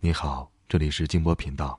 你好，这里是静波频道，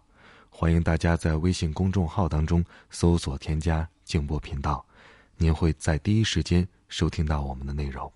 欢迎大家在微信公众号当中搜索添加“静波频道”，您会在第一时间收听到我们的内容。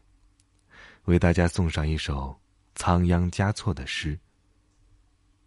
为大家送上一首仓央嘉措的诗：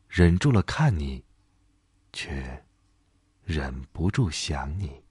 忍住了看你，却忍不住想你。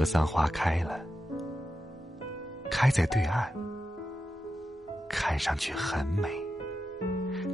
格桑花开了，开在对岸，看上去很美，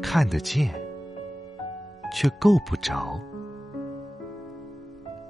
看得见，却够不着，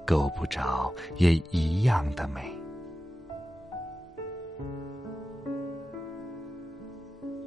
够不着也一样的美。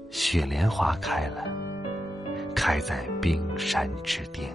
雪莲花开了，开在冰山之巅，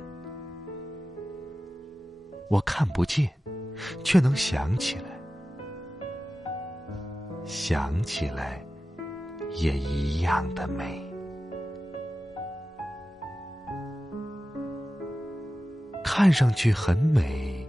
我看不见。却能想起来，想起来也一样的美。看上去很美，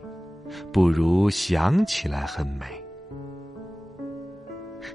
不如想起来很美。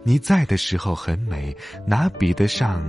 你在的时候很美，哪比得上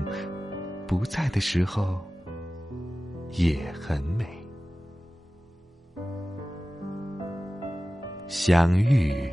不在的时候也很美？相遇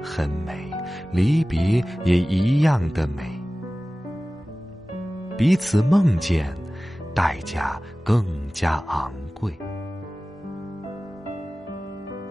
很美，离别也一样的美。彼此梦见，代价更加昂贵。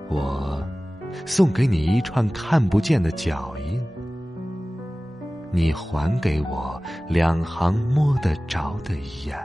我送给你一串看不见的脚印，你还给我两行摸得着的眼。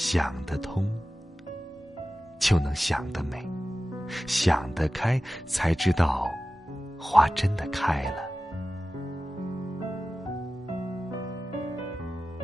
想得通，就能想得美；想得开，才知道花真的开了。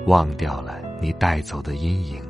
忘掉了你带走的阴影，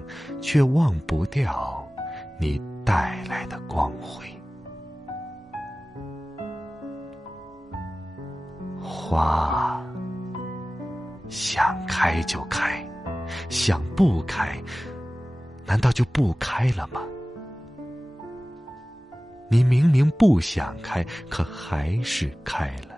却忘不掉你带来的光辉。花想开就开，想不开。难道就不开了吗？你明明不想开，可还是开了，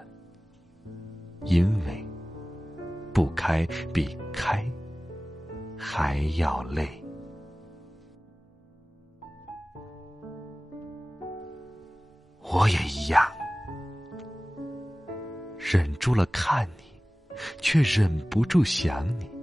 因为不开比开还要累。我也一样，忍住了看你，却忍不住想你。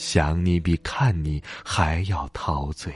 想你比看你还要陶醉，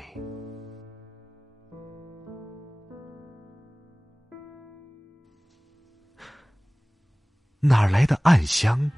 哪来的暗香？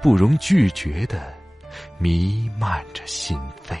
不容拒绝的弥漫着心扉。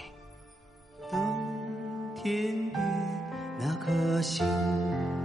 当天边那颗星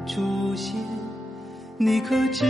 出现，你可知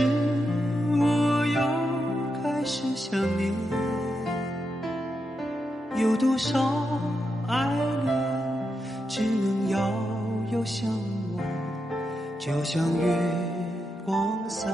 我又开始想念？有多少爱恋，只能遥遥相望，就像月光洒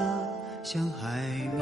向海面。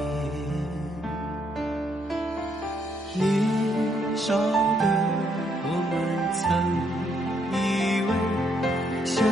年少的我们曾以为，相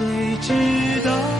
谁知道？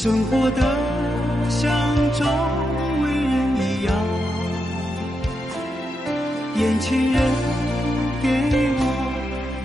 生活的像周围人一样，眼前人给我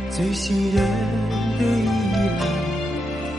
最信任的依赖，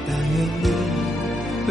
但愿你被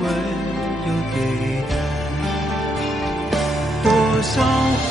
温柔对待，多少恍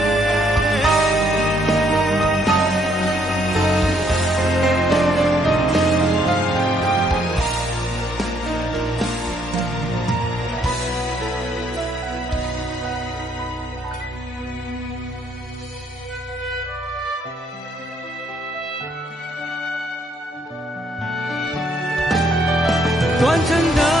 短暂的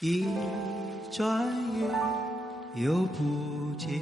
一转眼又不见。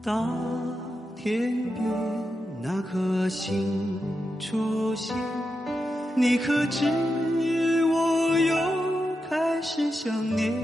大天边那颗星出现，你可知我又开始想念？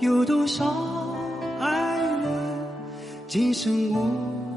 有多少爱恋今生无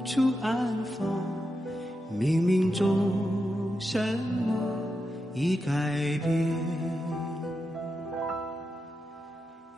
处安放？冥冥中什么已改变？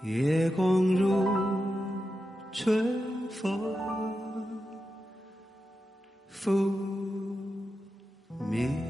月光如春风拂面。